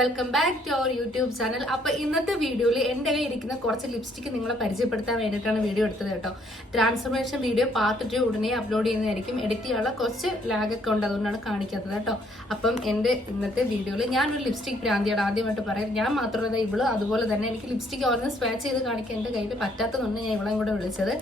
Welcome back to our YouTube channel അപ്പൊ ഇന്നത്തെ വീഡിയോയിൽ എന്റെ കയ്യിൽ ഇരിക്കുന്ന കുറച്ച് ലിപ്സ്റ്റിക് നിങ്ങളെ പരിചയപ്പെടുത്താൻ വേണ്ടിയിട്ടാണ് വീഡിയോ എടുത്തത് കേട്ടോ. ട്രാൻസ്ഫർമേഷൻ വീഡിയോ പാർട്ട് ടു ഉടനെ അപ്ലോഡ് ചെയ്യുന്നതായിരിക്കും. എഡിറ്റ് ചെയ്യാനുള്ള കുറച്ച് ലാഗ് ഒക്കെ ഉണ്ട് അതുകൊണ്ടാണ് കാണിക്കാത്തത് കേട്ടോ. അപ്പം എന്റെ ഇന്നത്തെ വീഡിയോയിൽ ഞാനൊരു ലിപ്സ്റ്റിക് ഭ്രാന്തിയാണ്. ആദ്യമായിട്ട് പറയാം. ഞാൻ മാത്രമല്ല ഇവൾ അതുപോലെ തന്നെ എനിക്ക് ലിപ്സ്റ്റിക് ഓർന്ന് സ്വാച്ച് ചെയ്ത് കാണിക്കാൻ എന്റെ കയ്യിൽ പറ്റാത്തതുകൊണ്ട് ഞാൻ ഇവളെയും കൂടെ വിളിച്ചത്.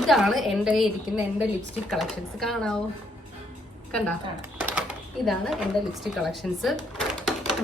ഇതാണ് എന്റെ കയ്യിൽ ഇരിക്കുന്ന എന്റെ ലിപ്സ്റ്റിക് കളക്ഷൻസ് കാണാവോ? കണ്ടാ? ഇതാണ് എന്റെ ലിപ്സ്റ്റിക് കളക്ഷൻസ്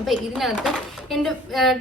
അപ്പം ഇതിനകത്ത് എന്റെ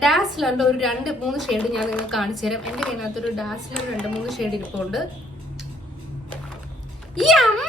ഡാസിലുണ്ട് ഒരു രണ്ട് മൂന്ന് ഷെയ്ഡ് ഞാൻ നിങ്ങൾക്ക് കാണിച്ചു തരാം. എന്റെ കയ്യിനകത്ത് ഒരു ഡാസ്ലർ രണ്ട് മൂന്ന് ഷെയ്ഡ് ഇരിപ്പുണ്ട്. ഈ അമ്മ!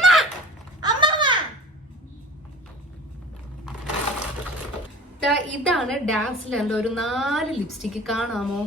ഇതാണ് ഡാസിലുണ്ട് ഒരു നാല് ലിപ്സ്റ്റിക്ക് കാണാമോ?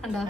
കണ്ടാ?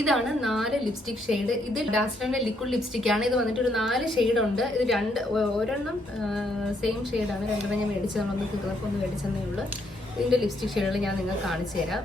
ഇതാണ് നാല് ലിപ്സ്റ്റിക് ഷെയ്ഡ് ഇത് ഡാസ്ലറിന്റെ ലിക്വിഡ് ലിപ്സ്റ്റിക് ആണ്. ഇത് വന്നിട്ട് ഒരു നാല് ഷെയ്ഡ് ഉണ്ട്. ഇത് രണ്ട് ഒരെണ്ണം സെയിം ഷെയ്ഡാണ് രണ്ടെണ്ണം ഞാൻ മേടിച്ചതാണ്. നമ്മളൊന്ന് തീർന്നപ്പോൾ ഒന്ന് മേടിച്ചെന്നേ ഉള്ളൂ. ഇതിന്റെ ലിപ്സ്റ്റിക് ഷെയ്ഡുകൾ ഞാൻ നിങ്ങൾക്ക് കാണിച്ചു തരാം.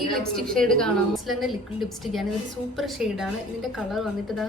ഈ ലിപ്സ്റ്റിക് ഷെയ്ഡ് കാണാം. ഡാസ്ലറിന്റെ ലിക്വിഡ് ലിപ്സ്റ്റിക് ആണ്. ഇതൊരു സൂപ്പർ ഷെയ്ഡാണ്. ഇതിന്റെ കളർ വന്നിട്ട് ഇതാ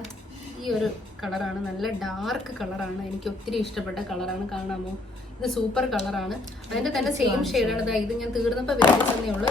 ഈ ഒരു കളറാണ്. നല്ല ഡാർക്ക് കളറാണ്. എനിക്ക് ഒത്തിരി ഇഷ്ടപ്പെട്ട കളറാണ്. കാണാമോ? ഇത് സൂപ്പർ കളറാണ്. അതിന്റെ തന്നെ സെയിം ഷെയ്ഡാണ്. ദാ ഇത് ഞാൻ തീർന്നപ്പോൾ വേണ്ടി ഉള്ളൂ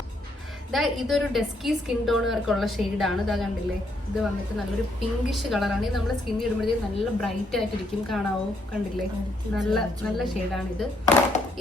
ഇതൊരു ഡെസ്കി സ്കിൻ ടോണുകാർക്കുള്ള ഷെയ്ഡാണ് ഇതാ കണ്ടില്ലേ? ഇത് വന്നിട്ട് നല്ലൊരു പിങ്കിഷ് കളറാണ് ഇത് നമ്മുടെ സ്കിന്നിൽ ഇടുമ്പോഴത്തേക്ക് നല്ല ബ്രൈറ്റ് ആയിട്ടിരിക്കും. കാണാവോ? കണ്ടില്ലേ? നല്ല നല്ല ഷെയ്ഡാണ് ഇത്.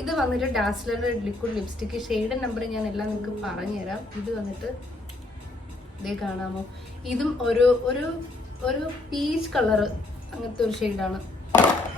ഇത് വന്നിട്ട് Dazzler liquid lipstick shade number ഞാൻ എല്ലാം നിങ്ങൾക്ക് പറഞ്ഞു തരാം ഇത് വന്നിട്ട് ഇതേ കാണാമോ? ഇതും ഒരു ഒരു ഒരു പീച്ച് കളറ് അങ്ങനത്തെ ഒരു ഷെയ്ഡാണ്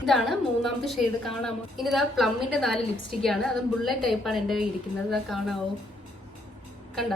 ഇതാണ് മൂന്നാമത്തെ ഷെയ്ഡ് കാണാമോ? ഇനി ഇതാ പ്ലമ്മിന്റെ നാല് ലിപ്സ്റ്റിക്കാണ് അത് ബുള്ളറ്റ് ടൈപ്പാണ് എന്റെ ഇരിക്കുന്നത്. ഇതാ കാണാവോ? കണ്ട?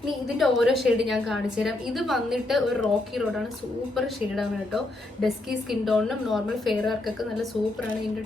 ഇനി ഇതിന്റെ ഓരോ ഷെയ്ഡ് ഞാൻ കാണിച്ചു തരാം. ഇത് വന്നിട്ട് ഒരു റോക്കി റോഡാണ് സൂപ്പർ ഷെയ്ഡാണ് കേട്ടോ. ഡെസ്കി സ്കിൻ ടോണിനും നോർമൽ ഫെയർ വർക്കൊക്കെ നല്ല സൂപ്പറാണ് ഇതിന്റെ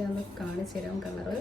ഞാൻ കാണിച്ചു തരാം കളറ്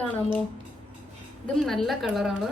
കാണാമോ? ഇതും നല്ല കളറാണ്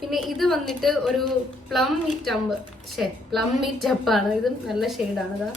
പിന്നെ ഇത് വന്നിട്ട് ഒരു പ്ലം മീറ്റമ്പ് ഷേ പ്ലം മീറ്റപ്പാണ് ഇതും നല്ല ഷെയ്ഡാണ് ഇതാ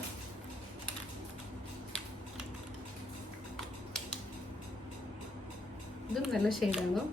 നല്ല ഷെയ്ഡാണ്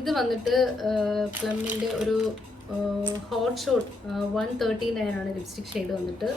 ഇത് വന്നിട്ട് പ്ലമ്മിന്റെ ഒരു hot shot one thirty nine ആണ് ലിപ്സ്റ്റിക് ഷെയ്ഡ് വന്നിട്ട്.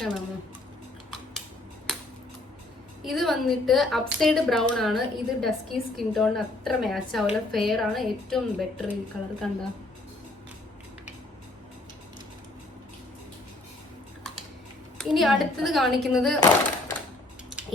കാണാമോ? ഇത് വന്നിട്ട് അപ് സൈഡ് ബ്രൗൺ ആണ്. ഇത് ഡസ്കി സ്കിൻ ടോണിന് അത്ര മാച്ച് ആവില്ല ഫെയർ ആണ്. ഏറ്റവും ബെറ്റർ ഈ കളർ കണ്ട. ഇനി അടുത്തത് കാണിക്കുന്നത്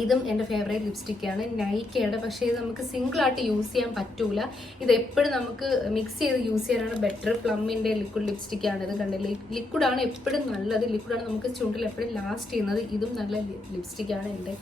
ഇതും എന്റെ ഫേവറേറ്റ് ലിപ്സ്റ്റിക് ആണ്. നൈക്കയുടെ പക്ഷേ ഇത് നമുക്ക് സിംഗിൾ ആയിട്ട് യൂസ് ചെയ്യാൻ പറ്റൂല. ഇത് എപ്പോഴും നമുക്ക് മിക്സ് ചെയ്ത് യൂസ് ചെയ്യാനാണ് ബെറ്റർ പ്ലമ്മിന്റെ ലിക്വിഡ് ലിപ്സ്റ്റിക് ആണ് ഇത് കണ്ടില്ലേ ലിക്വിഡാണ് എപ്പോഴും നല്ലത്. ലിക്വിഡാണ് നമുക്ക് ചുണ്ടിൽ എപ്പോഴും ലാസ്റ്റ് ചെയ്യുന്നത്. ഇതും നല്ല ലിപ്സ്റ്റിക് ആണ്. എന്റെ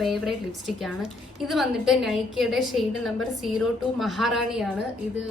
ഫേവറേറ്റ് ലിപ്സ്റ്റിക് ആണ്. ഇത് വന്നിട്ട് നൈക്കയുടെ ഷെയ്ഡ് നമ്പർ സീറോ ടു മഹാറാണിയാണ് ഇത്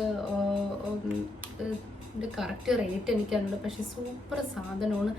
ഇതിന്റെ കറക്റ്റ് റേറ്റ് എനിക്കറിയില്ല പക്ഷേ സൂപ്പർ സാധനമാണ്.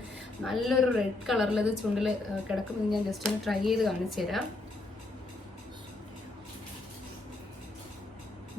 നല്ലൊരു റെഡ് കളറിൽ ഇത് ചുണ്ടിൽ കിടക്കുമെന്ന് ഞാൻ ജസ്റ്റ് ഒന്ന് ട്രൈ ചെയ്ത് കാണിച്ചു തരാം.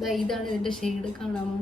ദാ ഇതാണ് ഇതിന്റെ ഷെയ്ഡ് കാണാമോ?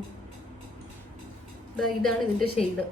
ദാ ഇതാണ് ഇതിന്റെ ഷെയ്ഡ്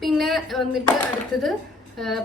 പിന്നെ വന്നിട്ട് അടുത്തത്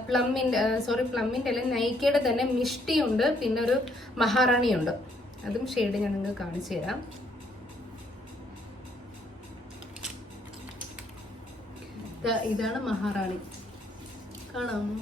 പ്ലമ്മിന്റെ സോറി പ്ലമ്മിന്റെ അല്ല നൈക്കയുടെ തന്നെ മിഷ്ടിയുണ്ട് പിന്നെ ഒരു മഹാറാണിയുണ്ട്. അതും ഷെയ്ഡ് ഞാൻ നിങ്ങൾക്ക് കാണിച്ചു തരാം. ഇതാണ് മഹാറാണി. കാണാമോ?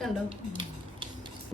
കണ്ടോ?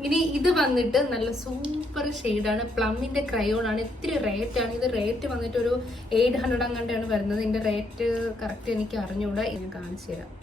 ഇനി ഇത് വന്നിട്ട് നല്ല സൂപ്പർ ഷെയ്ഡാണ്. പ്ലമ്മിന്റെ ക്രയോൺ ആണ് ഇത്തിരി റേറ്റ് ആണ്. ഇത് റേറ്റ് വന്നിട്ട് ഒരു എയ്റ്റ് ഹൺഡ്രഡ് അങ്ങാണ്ടാണ് വരുന്നത്. ഇതിന്റെ റേറ്റ് കറക്റ്റ് എനിക്ക് അറിഞ്ഞുകൂടാ ഇനി കാണിച്ചു തരാം.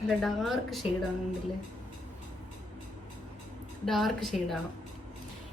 നല്ല ഡാർക്ക് ഷെയ്ഡാണ് ഡാർക്ക് ഷെയ്ഡാണ്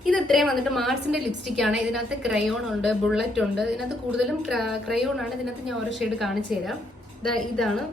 ഇത് ഇത്രയും വന്നിട്ട് മാർസിന്റെ ലിപ്സ്റ്റിക് ആണ്. ഇതിനകത്ത് ക്രയോൺ ഉണ്ട് ബുള്ളറ്റ് ഉണ്ട്. ഇതിനകത്ത് കൂടുതലും ക്രയോൺ ആണ്. ഇതിനകത്ത് ഞാൻ ഓരോ ഷെയ്ഡ് കാണിച്ചു തരാം. ദാ ഇതാണ്.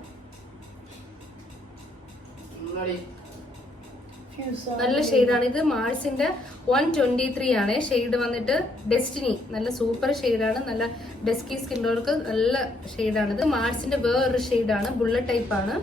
നല്ല ഷെയ്ഡാണ് ഇത് മാർസിന്റെ വൺ ട്വന്റി ത്രീ ആണ്. ഷെയ്ഡ് വന്നിട്ട് ഡെസ്റ്റിനി നല്ല സൂപ്പർ ഷെയ്ഡാണ് നല്ല ഡെസ്കി സ്കിന്നവർക്ക് നല്ല ഷെയ്ഡാണ് ഇത് മാർസിന്റെ വേറൊരു ഷെയ്ഡാണ് ബുള്ളറ്റ് ടൈപ്പ് ആണ്.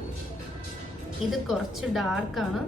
ഇത് കുറച്ച് ഡാർക്കാണ്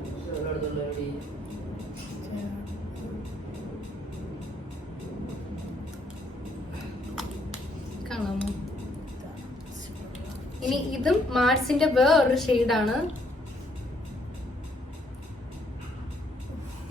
ഇനി ഇതും മാർസിന്റെ വേറൊരു ഷെയ്ഡാണ്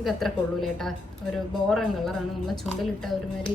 ഇതത്ര കൊള്ളൂല കേട്ടാ. ഒരു ബോറൻ കളറാണ് നമ്മളെ ചുണ്ടിലിട്ട ഒരുമാതിരി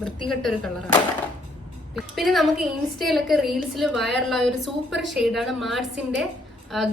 വൃത്തികെട്ട ഒരു കളറാണ് പിന്നെ നമുക്ക് ഇൻസ്റ്റയിലൊക്കെ റീൽസിൽ വൈറലായ ഒരു സൂപ്പർ ഷെയ്ഡാണ് മാർസിന്റെ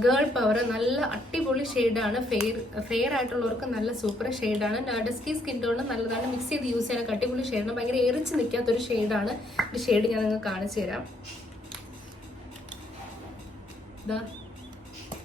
ഗേൾ പവർ നല്ല അടിപൊളി ഷെയ്ഡാണ് ഫെയർ ഫെയർ ആയിട്ടുള്ളവർക്ക് നല്ല സൂപ്പർ ഷെയ്ഡാണ് ഡസ്കി സ്കിൻ ടോണ് നല്ലതാണ്. മിക്സ് ചെയ്ത് യൂസ് ചെയ്യാനൊക്കെ അടിപൊളി ഷെയ്ഡാണ് ഭയങ്കര എറിച്ച് നിൽക്കാത്തൊരു ഷെയ്ഡാണ് ഒരു ഷെയ്ഡ് ഞാൻ നിങ്ങൾക്ക് കാണിച്ചു തരാം.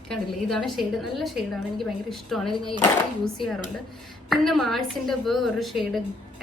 കണ്ടില്ലേ? ഇതാണ് ഷെയ്ഡ് നല്ല ഷെയ്ഡാണ് എനിക്ക് ഭയങ്കര ഇഷ്ടമാണ്. ഇത് ഞാൻ എപ്പോഴും യൂസ് ചെയ്യാറുണ്ട്. പിന്നെ മാൾസിന്റെ വേറൊരു ഷെയ്ഡ്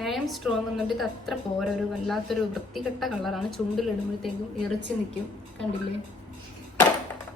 ഐ എം സ്ട്രോങ് എന്നുണ്ട്. ഇത് അത്ര പോരൊരു വല്ലാത്തൊരു വൃത്തികെട്ട കളറാണ് ചുണ്ടിലിടുമ്പോഴത്തേക്കും എറിച്ച് നിൽക്കും. കണ്ടില്ലേ?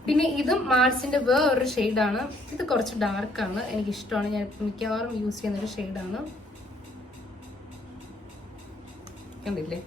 പിന്നെ ഇതും മാർസിന്റെ വേറൊരു ഷെയ്ഡാണ്. ഇത് കുറച്ച് ഡാർക്കാണ് എനിക്ക് ഇഷ്ടമാണ് ഞാൻ മിക്കവാറും യൂസ് ചെയ്യുന്ന ഒരു ഷെയ്ഡാണ്. കണ്ടില്ലേ?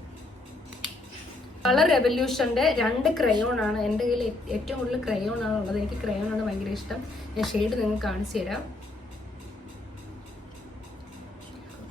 കളർ റെവല്യൂഷന്റെ രണ്ട് ക്രയോൺ ആണ് എന്റെ കയ്യിൽ ഏറ്റവും കൂടുതൽ ക്രയോൺ ആണ് ഉള്ളത്. എനിക്ക് ക്രയോൺ ആണ് ഭയങ്കര ഇഷ്ടം. ഞാൻ ഷെയ്ഡ് നിങ്ങൾക്ക് കാണിച്ചു തരാം.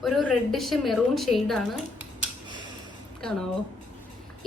ഒരു റെഡിഷ് മെറൂൺ ഷെയ്ഡാണ്. കാണാവോ?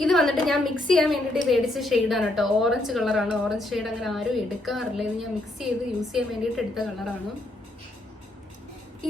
ഇത് വന്നിട്ട് ഞാൻ മിക്സ് ചെയ്യാൻ വേണ്ടിയിട്ട് മേടിച്ച ഷെയ്ഡാണ് കേട്ടോ. ഓറഞ്ച് കളറാണ് ഓറഞ്ച് ഷെയ്ഡ് അങ്ങനെ ആരും എടുക്കാറില്ല. ഇത് ഞാൻ മിക്സ് ചെയ്ത് യൂസ് ചെയ്യാൻ വേണ്ടിയിട്ട് എടുത്ത കളറാണ്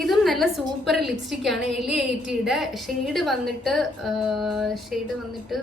ഇതും നല്ല സൂപ്പർ ലിപ്സ്റ്റിക് ആണ്. എലി എയ്റ്റിയുടെ ഷെയ്ഡ് വന്നിട്ട് ഷെയ്ഡ് വന്നിട്ട്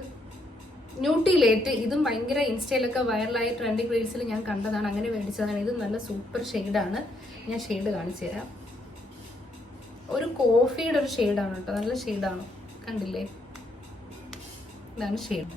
ന്യൂട്ടിലേറ്റ് ഇതും ഭയങ്കര ഇൻസ്റ്റയിലൊക്കെ വൈറലായ ട്രെൻഡിങ് റീൽസിൽ ഞാൻ കണ്ടതാണ്. അങ്ങനെ മേടിച്ചതാണ് ഇതും നല്ല സൂപ്പർ ഷെയ്ഡാണ് ഞാൻ ഷെയ്ഡ് കാണിച്ചു തരാം. ഒരു കോഫിയുടെ ഒരു ഷെയ്ഡാണ് കേട്ടോ. നല്ല ഷെയ്ഡാണ് കണ്ടില്ലേ? ഇതാണ് ഷെയ്ഡ്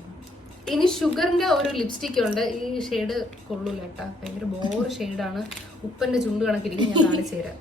ഇനി ഷുഗറിന്റെ ഒരു ലിപ്സ്റ്റിക് ഉണ്ട്. ഈ ഷെയ്ഡ് കൊള്ളൂല കേട്ടാ. ഭയങ്കര ബോർ ഷെയ്ഡാണ് ഉപ്പന്റെ ചുണ്ട് കണക്കിരിക്കും ഞാൻ കാണിച്ചു തരാം.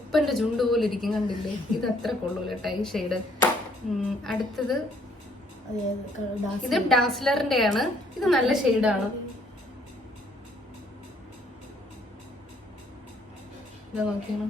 ഉപ്പന്റെ ചുണ്ട് പോലെ ഇരിക്കും കണ്ടില്ലേ? ഇത് അത്ര കൊള്ളൂല കേട്ടാ ഈ ഷെയ്ഡ് അടുത്തത് ഇത് ഡാസ്ലറിന്റെ ആണ് ഇത് നല്ല ഷെയ്ഡാണ് ഇത് നോക്കിയാണ്?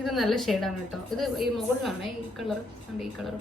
ഇത് നല്ല ഷെയ്ഡാണ് കേട്ടോ. ഇത് ഈ മുകളിലാണ് ഈ കളർ ഈ കളർ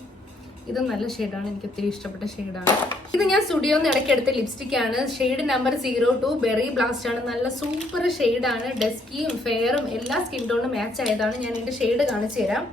ഇത് നല്ല ഷെയ്ഡാണ് എനിക്ക് ഒത്തിരി ഇഷ്ടപ്പെട്ട ഷെയ്ഡാണ് ഇത് ഞാൻ സ്റ്റുഡിയോന്ന് ഇടയ്ക്ക് എടുത്ത ലിപ്സ്റ്റിക് ആണ്. Shade number zero two berry blast ആണ്. നല്ല സൂപ്പർ ഷെയ്ഡാണ് ഡെസ്കിയും ഫെയറും എല്ലാ സ്കിൻ ടോണും മാച്ച് ആയതാണ്. ഞാൻ എന്റെ ഷെയ്ഡ് കാണിച്ചു തരാം.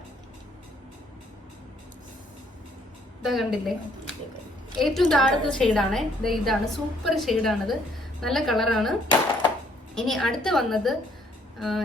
ഇതാ കണ്ടില്ലേ? ഏറ്റവും താഴത്തെ ഷെയ്ഡാണ് ഇതാണ്. സൂപ്പർ ഷെയ്ഡാണിത് നല്ല കളറാണ് ഇനി അടുത്ത് വന്നത്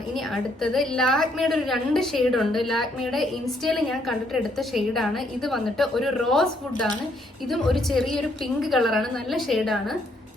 ഇനി അടുത്തത് ലാക്മയുടെ ഒരു രണ്ട് ഷെയ്ഡ് ഉണ്ട് ലാക്മയുടെ ഇൻസ്റ്റയിൽ ഞാൻ കണ്ടിട്ട് എടുത്ത ഷെയ്ഡാണ്. ഇത് വന്നിട്ട് ഒരു റോസ് വുഡാണ്. ഇതും ഒരു ചെറിയൊരു പിങ്ക് കളറാണ്. നല്ല ഷെയ്ഡാണ്.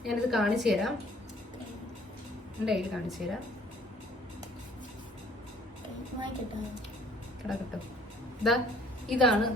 ഞാനിത് കാണിച്ചു തരാം. എന്റെ കയ്യിൽ കാണിച്ചു തരാം. ഇതാണ്.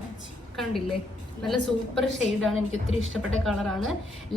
കണ്ടില്ലേ? നല്ല സൂപ്പർ ഷെയ്ഡാണ്. എനിക്ക് ഒത്തിരി ഇഷ്ടപ്പെട്ട കളറാണ്.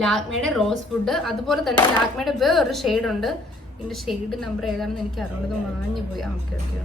ലാക്മയുടെ റോസ് ഫുഡ് അതുപോലെ തന്നെ ലാക്മയുടെ വേറൊരു ഷെയ്ഡ് ഇതിന്റെ ഷെയ്ഡ് നമ്പർ ഏതാണെന്ന് എനിക്ക് അറിയുന്നത് മാഞ്ഞു പോയി okay okay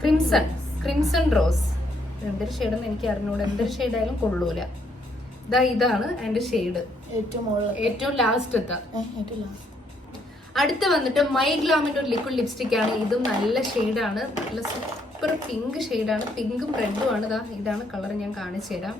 crimson crimson rose എന്തൊരു ഷെയ്ഡെന്ന് എനിക്ക് അറിഞ്ഞൂടെ എന്തൊരു ഷെയ്ഡായാലും കൊള്ളൂല. ഇതാ ഇതാണ് എന്റെ ഷെയ്ഡ് ഏറ്റവും ലാസ്റ്റ് എത്താം ഏറ്റവും ലാസ്റ്റ് അടുത്ത് വന്നിട്ട് മൈ ഗ്ലാമിന്റെ ഒരു ലിക്വിഡ് ലിപ്സ്റ്റിക് ആണ്. ഇതും നല്ല ഷെയ്ഡാണ് നല്ല സൂപ്പർ പിങ്ക് ഷെയ്ഡാണ് പിങ്കും റെഡും ആണ്. ഇതാ ഇതാണ് കളർ ഞാൻ കാണിച്ചു തരാം.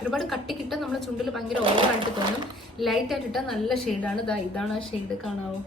ഒരുപാട് കട്ടിക്കിട്ട് നമ്മുടെ ചുണ്ടിൽ ഭയങ്കര ഓവറായിട്ട് തോന്നും. ലൈറ്റ് ആയിട്ട് ഇട്ടാൽ നല്ല ഷെയ്ഡാണ് ഇതാ ഇതാണ് ആ ഷെയ്ഡ് കാണാവോ?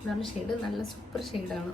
ഇതാണ് ഷെയ്ഡ് നല്ല സൂപ്പർ ഷെയ്ഡാണ്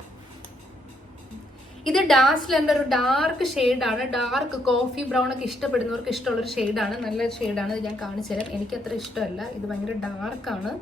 ഇത് ഡാസ്ലറിന്റെ ഒരു ഡാർക്ക് ഷെയ്ഡാണ് ഡാർക്ക് കോഫി ബ്രൗൺ ഒക്കെ ഇഷ്ടപ്പെടുന്നവർക്ക് ഇഷ്ടമുള്ള ഒരു ഷെയ്ഡാണ് നല്ല ഷെയ്ഡാണ് ഇത് ഞാൻ കാണിച്ചു തരാം. എനിക്ക് അത്ര ഇഷ്ടമല്ല. ഇത് ഭയങ്കര ഡാർക്കാണ്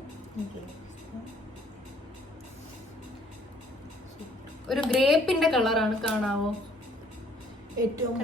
ഒരു ഗ്രേപ്പിന്റെ കളറാണ് കാണാവോ? ഏറ്റവും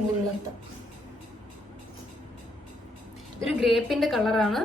ഒരു ഗ്രേപ്പിന്റെ കളറാണ്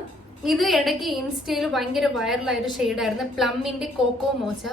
ഇത് ഇടയ്ക്ക് ഇൻസ്റ്റയിൽ ഭയങ്കര വൈറലായ ഒരു ഷെയ്ഡായിരുന്നു. പ്ലമ്മിന്റെ കോക്കോ മോച്ച.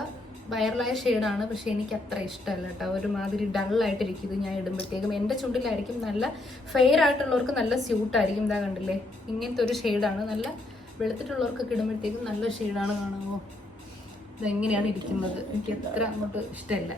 വൈറലായ ഷെയ്ഡാണ്. പക്ഷെ എനിക്ക് അത്ര ഇഷ്ടമല്ല കേട്ടോ. ഒരുമാതിരി ഡള്ളായിട്ടിരിക്കും ഇത് ഞാൻ ഇടുമ്പോഴത്തേക്കും. എന്റെ ചുണ്ടിലായിരിക്കും നല്ല ഫെയർ ആയിട്ടുള്ളവർക്ക് നല്ല സ്യൂട്ടായിരിക്കും. ഇതാ കണ്ടില്ലേ? ഇങ്ങനത്തെ ഒരു ഷെയ്ഡാണ്. നല്ല വെളുത്തിട്ടുള്ളവർക്കൊക്കെ ഇടുമ്പോഴത്തേക്കും നല്ല ഷെയ്ഡാണ് കാണാമോ ഇതെങ്ങനെയാണ് ഇരിക്കുന്നത്? എനിക്ക് അത്ര അങ്ങോട്ട് ഇഷ്ടമല്ല.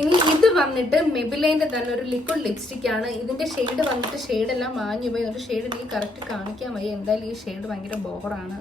ഇനി ഇത് വന്നിട്ട് മെബിലൈന്റെ തന്നെ ഒരു ലിക്വിഡ് ലിപ്സ്റ്റിക് ആണ്. ഇതിന്റെ ഷെയ്ഡ് വന്നിട്ട് ഷെയ്ഡ് എല്ലാം മാഞ്ഞു പോയി. ഒരു ഷെയ്ഡ് എനിക്ക് കറക്റ്റ് കാണിക്കാൻ വയ്യ. എന്തായാലും ഈ ഷെയ്ഡ് ഭയങ്കര ബോറാണ്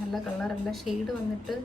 നല്ല കളറല്ല ഷെയ്ഡ് വന്നിട്ട്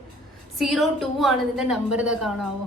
സീറോ ടു ആണ്. ഇതിന്റെ നമ്പർ ഇതാ കാണാവോ?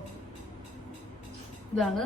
ഇതാണ്.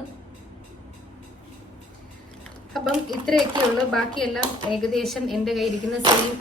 അപ്പം ഇത്രയൊക്കെ ഉള്ളു ബാക്കിയെല്ലാം ഏകദേശം എന്റെ കയ്യിരിക്കുന്ന സെയിം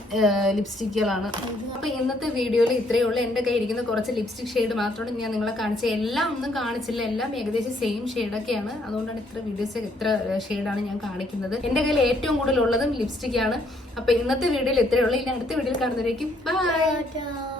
ലിപ്സ്റ്റിക്കുകളാണ് അപ്പം ഇന്നത്തെ വീഡിയോയിൽ ഇത്രയേ ഉള്ളൂ. എന്റെ കയ്യിരിക്കുന്ന കുറച്ച് ലിപ്സ്റ്റിക് ഷെയ്ഡ് മാത്രമാണ് ഞാൻ നിങ്ങളെ കാണിച്ചത്. എല്ലാം ഒന്നും കാണിച്ചില്ല. എല്ലാം ഏകദേശം സെയിം ഷെയ്ഡൊക്കെയാണ് അതുകൊണ്ടാണ് ഇത്ര വീഡിയോസ് ഇത്ര ഷെയ്ഡാണ് ഞാൻ കാണിക്കുന്നത്. എന്റെ കയ്യിൽ ഏറ്റവും കൂടുതൽ ഉള്ളതും ലിപ്സ്റ്റിക് ആണ്. അപ്പൊ ഇന്നത്തെ വീഡിയോയിൽ ഇത്രയേ ഉള്ളൂ. ഇനി അടുത്ത വീഡിയോയിൽ കാണുന്നവരേക്കും ബൈ